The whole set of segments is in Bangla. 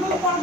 নামগুলো পড়া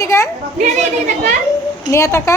দিকে নিয়ে তাকা।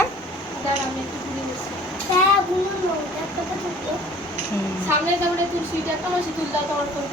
মাসি তুল দাও তোমার ফোন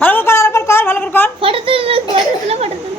ভালো করে কর আরেকবার কর ভালো করে কর। ফটো তুলে ফটো তুলে ফটো তুলে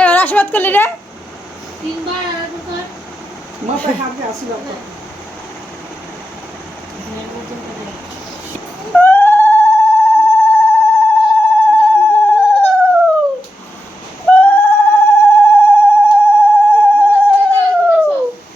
এবার আশীর্বাদ করলি রে। তিনবার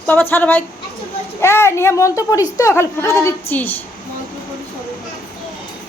বাবা ছাড় ভাই। এ নিয়ে মন তো পড়িস তো খালি ফুটাতে দিচ্ছিস করি সবাই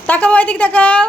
তাকাও এদিকে তাকাও।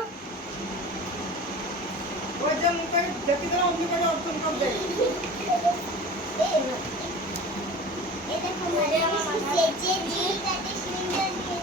এই দেখো ম্যাডাম আমার সেজে দিয়ে কাটে সিলিন্ডার দিয়ে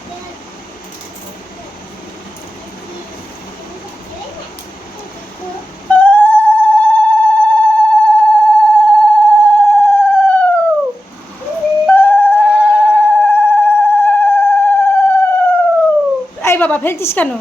এই বাবা ফেলছিস কেন?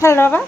ফেল বাবা।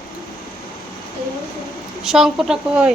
শঙ্কটা কই?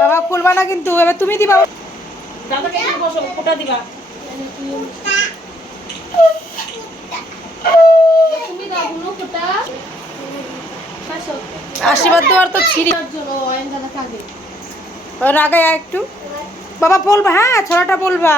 বাবা খুলবা না কিন্তু এবার তুমি দিবা। দাদাকে একটু বসো দিবা। আশীর্বাদ দেওয়ার তো ছিঁড়ি আগে। একটু। বাবা বলবা হ্যাঁ ছড়াটা বলবা।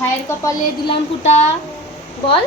ভাইয়ের কপালে দিলাম ফুটা। বল।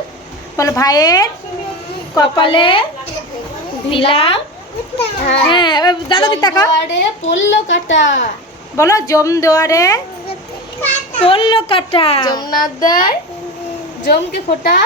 বলো ভাইয়ের কপালে দিলাম। হ্যাঁ এবার দাদা দিক তাকা পড়ল কাটা। বলো জম দেওয়ারে পড়ল কাটা। জমনাথ দেয় জমকে ফোটা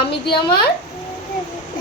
আমি দি আমার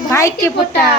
ভাইকে ফোটা।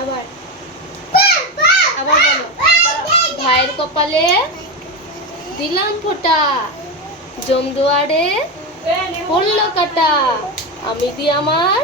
আবার। আবার বলো। ভাইয়ের কপালে দিলাম ফোটা। জম জমদুয়ারে পড়ল কাটা। আমি দি আমার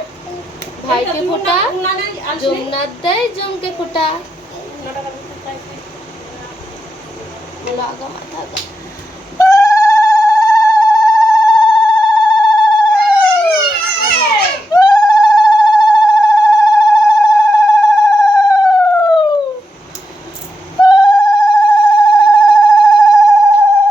ভাইকে ফোটা। জমনাথ দেয় জমকে ফোটা। বলো আগা মাথা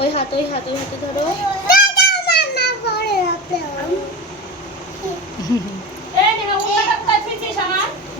ওই হাত ওই হাত হাতে ধরো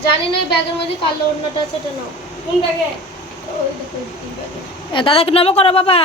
জানি না ওই ব্যাগের মধ্যে কালো অন্যটা এটা নাও। দাদাকে নম করো বাবা।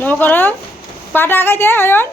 নম করো। পাটা আগাই দে অয়ন।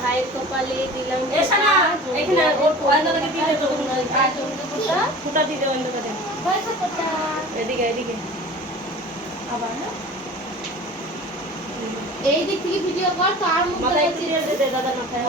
ভাইয়ের কপালে দিলাম আর এদিকে এদিকে। আবার এই দিক থেকে ভিডিও কর মুখ দে দে দাদা মাথায়।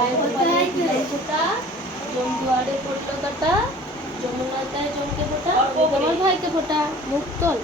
জমদুয়ারে পড়ল কাটা যমুনাতায় জমকে ফোটা তোমার ভাইকে ফোটা মুখ তোল।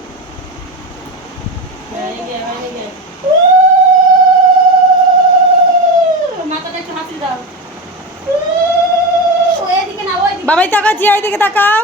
বাবাই তাকাও জিয়া এদিকে তাকাও।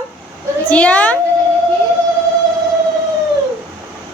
জিয়া?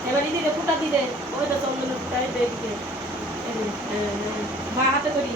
এবার দিদি ফুটা দিদে ওই তো চন্দন ফুটা এদিকে। বা হাতে করি।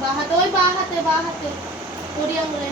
বা হাতে ওই বা হাতে বা হাতে। করি আঙুলে